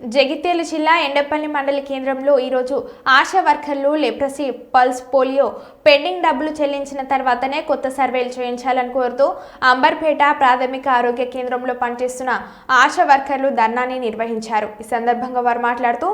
జగిత్యాల జిల్లా ఎండపల్లి మండలి కేంద్రంలో ఈరోజు ఆశా వర్కర్లు లెప్రసీ పల్స్ పోలియో పెండింగ్ డబ్బులు చెల్లించిన తర్వాతనే కొత్త సర్వేలు చేయించాలని కోరుతూ అంబర్పేట ప్రాథమిక ఆరోగ్య కేంద్రంలో పనిచేస్తున్న ఆశా వర్కర్లు ధర్నాని నిర్వహించారు. ఈ సందర్భంగా వారు మాట్లాడుతూ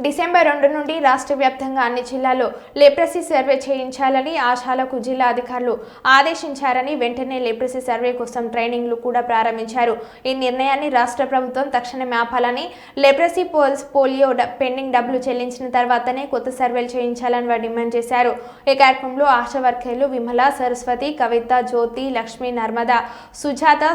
డిసెంబర్ రెండు నుండి రాష్ట్ర వ్యాప్తంగా అన్ని జిల్లాల్లో లెప్రసీ సర్వే చేయించాలని ఆశాలకు జిల్లా అధికారులు ఆదేశించారని వెంటనే లెప్రసీ సర్వే కోసం ట్రైనింగ్లు కూడా ప్రారంభించారు. ఈ నిర్ణయాన్ని రాష్ట్ర ప్రభుత్వం తక్షణమే ఆపాలని లెప్రసీ పోల్స్ పోలియో డ- పెండింగ్ డబ్బులు చెల్లించిన తర్వాతనే కొత్త సర్వేలు చేయించాలని వారు డిమాండ్ చేశారు. ఈ కార్యక్రమంలో ఆశా వర్కర్లు విమల సరస్వతి కవిత జ్యోతి లక్ష్మి నర్మద సుజాత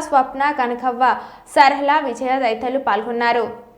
స్వప్న కనకవ్వ సరళ విజయ తదితరులు పాల్గొన్నారు.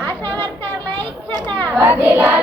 ఆశా వర్కర్ల ఐక్యత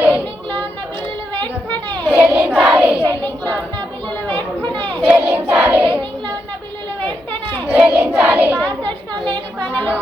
పెండింగ్లో ఉన్న బిల్లులు వెంటనే చెల్లించాలి పెండింగ్లో ఉన్న బిల్లులు వెంటనే చెల్లించాలి పెండింగ్లో ఉన్న బిల్లులు వెంటనే చెల్లించాలి పారదర్శకం లేని పనులు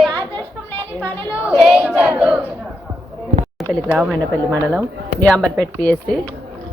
పారదర్శకం లేని పనులు ఎండపల్లి గ్రామం ఎండపల్లి మండలం న్యూ అంబర్పేట్ పిఎస్సి.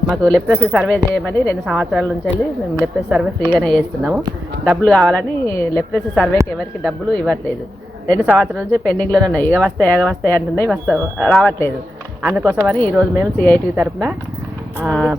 మాకు లెప్రసీ సర్వే చేయమని రెండు సంవత్సరాల నుంచి వెళ్ళి మేము లెప్రసీ సర్వే ఫ్రీగానే చేస్తున్నాము. డబ్బులు కావాలని లెప్రసీ సర్వేకి ఎవరికి డబ్బులు ఇవ్వట్లేదు. రెండు సంవత్సరాల నుంచి పెండింగ్లోనే ఉన్నాయి. ఇక వస్తాయి ఎగ వస్తాయి అంటున్నాయి వస్తా రావట్లేదు. అందుకోసమని ఈరోజు మేము సిఐటి తరఫున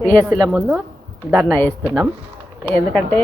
పిహెచ్సిల ముందు ధర్నా చేస్తున్నాం. ఎందుకంటే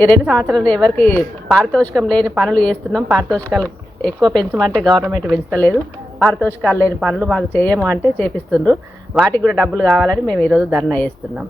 ఈ రెండు సంవత్సరాలు ఎవరికి పారితోషికం లేని పనులు చేస్తున్నాం. పారితోషికాలు ఎక్కువ పెంచమంటే గవర్నమెంట్ పెంచలేదు పారితోషికాలు లేని పనులు మాకు చేయము అంటే చేపిస్తుండ్రు. వాటికి కూడా డబ్బులు కావాలని మేము ఈరోజు ధర్నా చేస్తున్నాం.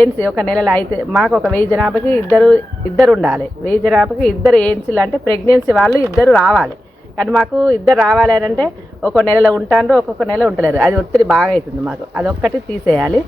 ఏఎన్సీ ఒక నెలలో అయితే మాకు ఒక వెయ్యి జనాభాకి ఇద్దరు ఇద్దరు ఉండాలి. వెయ్యి జనాభాకి ఇద్దరు ఏఎన్సీలు అంటే ప్రెగ్నెన్సీ వాళ్ళు ఇద్దరు రావాలి. కానీ మాకు ఇద్దరు రావాలి అని అంటే ఒక్కొక్క నెలలో ఉంటాను ఒక్కొక్క నెల ఉంటలేరు అది ఒత్తిడి బాగా అవుతుంది మాకు. అది ఒక్కటి తీసేయాలి.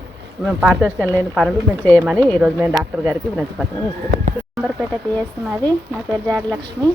మేము పారితోషికం లేని పనులు మేము చేయమని ఈరోజు మేము డాక్టర్ గారికి వినతి పత్రం ఇస్తున్నాం. అంబర్పేట పిఎస్ మాది. నా పేరు జాడి లక్ష్మి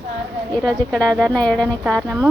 ఈరోజు ఇక్కడ ధర్నా వేయడానికి కారణము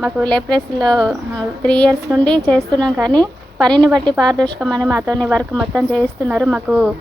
మాకు లెప్రెస్లో త్రీ ఇయర్స్ నుండి చేస్తున్నాం కానీ పనిని బట్టి పారదర్శకం అని మాతోని వర్క్ మొత్తం చేయిస్తున్నారు. మాకు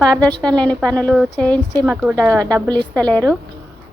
పారదర్శకం లేని పనులు చేయించి మాకు డ- డబ్బులు ఇస్తలేరు.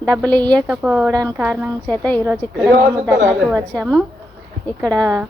డబ్బులు ఇవ్వకపోవడానికి కారణం చేత ఈరోజు ఇక్కడ మేము ధర్నాకు వచ్చాము. ఇక్కడ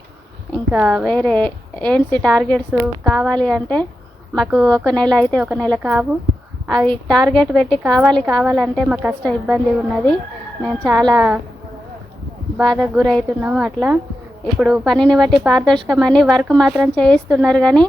ఇంకా వేరే ఏంటి టార్గెట్స్ కావాలి అంటే మాకు ఒక నెల అయితే ఒక నెల కావు. అది టార్గెట్ పెట్టి కావాలి కావాలంటే మాకు కష్టం ఇబ్బంది ఉన్నది. మేము చాలా బాధకు గురవుతున్నాము అట్లా. ఇప్పుడు పనిని బట్టి పారదర్శకమని వర్క్ మాత్రం చేయిస్తున్నారు కానీ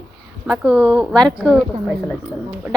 మాకు వర్క్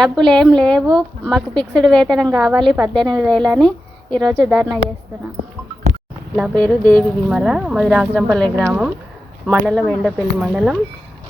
డబ్బులు ఏం లేవు. మాకు ఫిక్స్డ్ వేతనం కావాలి పద్దెనిమిది వేలు అని ఈరోజు ధర్నా చేస్తున్నాం. నా పేరు దేవి విమల. మాది రాజరంపల్లి గ్రామం. మండలం ఎండపల్లి మండలం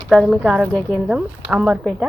ప్రాథమిక ఆరోగ్య కేంద్రం అంబర్పేట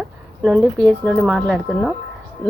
నుండి పిహెచ్ నుండి మాట్లాడుతున్నాం.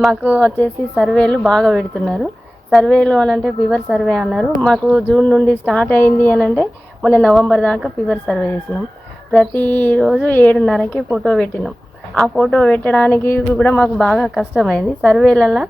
మాకు వచ్చేసి సర్వేలు బాగా పెడుతున్నారు. సర్వేలు అని అంటే ఫీవర్ సర్వే అన్నారు. మాకు జూన్ నుండి స్టార్ట్ అయింది అని అంటే మొన్న నవంబర్ దాకా ఫీవర్ సర్వే చేసినాం. ప్రతిరోజు ఏడున్నరకి ఫోటో పెట్టినాం. ఆ ఫోటో పెట్టడానికి కూడా మాకు బాగా కష్టమైంది. సర్వేలల్లో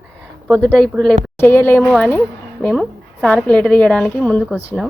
పొద్దుట ఇప్పుడు చేయలేము అని మేము సార్కి లెటర్ ఇవ్వడానికి ముందుకు వచ్చినాం.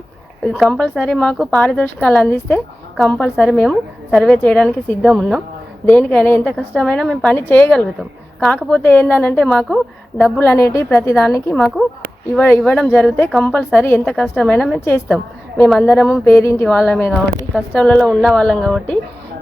కంపల్సరీ మాకు పారితోషికాలు అందిస్తే కంపల్సరీ మేము సర్వే చేయడానికి సిద్ధం ఉన్నాం. దేనికైనా ఎంత కష్టమైనా మేము పని చేయగలుగుతాం. కాకపోతే ఏందనంటే మాకు డబ్బులు అనేటివి ప్రతిదానికి మాకు ఇవ్వ ఇవ్వడం జరిగితే కంపల్సరీ ఎంత కష్టమైనా మేము చేస్తాం. మేమందరము పేరింటి వాళ్ళమే కాబట్టి కష్టాలలో ఉన్న వాళ్ళం కాబట్టి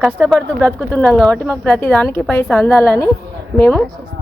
కష్టపడుతూ బ్రతుకుతున్నాం కాబట్టి మాకు ప్రతిదానికి పైసా అందాలని మేము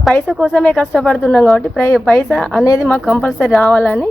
పైస కోసమే కష్టపడుతున్నాం కాబట్టి ప్రై- పైస అనేది మాకు కంపల్సరీ రావాలని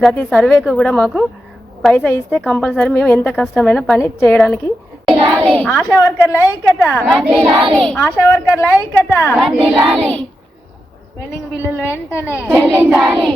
ప్రతి సర్వేకు కూడా మాకు పైస ఇస్తే కంపల్సరీ మేము ఎంత కష్టమైన పని చేయడానికి ఆశా వర్కర్ల ఐక్యత ఆశా వర్కర్ల ఐక్యత పెండింగ్ బిల్లులు వెంటనే. చెల్లించాలి.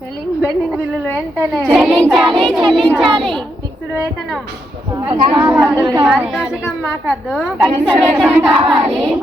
పెండింగ్ పెండింగ్ బిల్లులు వెంటనే. చెల్లించాలి చెల్లించాలి. ఫిక్స్డ్ వేతనం. పారితోషికం మాకద్దు.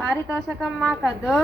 పారితోషికం మాకద్దు.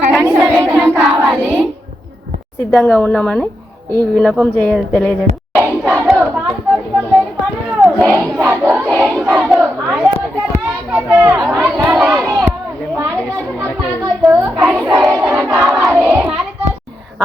సిద్ధంగా ఉన్నామని ఈ విన్నపం చేయ తెలియజేయడం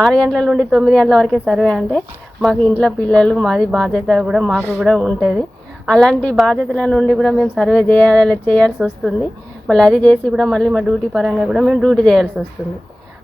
ఆరు గంటల నుండి తొమ్మిది గంటల వరకే సర్వే అంటే మాకు ఇంట్లో పిల్లలు మాది బాధ్యత కూడా మాకు కూడా ఉంటుంది. అలాంటి బాధ్యతల నుండి కూడా మేము సర్వే చేయాలి చేయాల్సి వస్తుంది. మళ్ళీ అది చేసి కూడా మళ్ళీ మా డ్యూటీ పరంగా కూడా మేము డ్యూటీ చేయాల్సి వస్తుంది.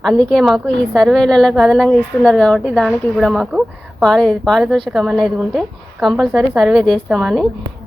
అందుకే మాకు ఈ సర్వేలకు అదనంగా ఇస్తున్నారు కాబట్టి దానికి కూడా మాకు పారి పారితోషికం అనేది ఉంటే కంపల్సరీ సర్వే చేస్తామని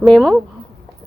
మేము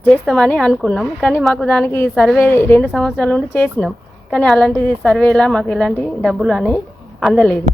చేస్తామని అనుకున్నాం. కానీ మాకు దానికి సర్వే రెండు సంవత్సరాల నుండి చేసినాం. కానీ అలాంటి సర్వేలా మాకు ఎలాంటి డబ్బులు అనేవి అందలేదు.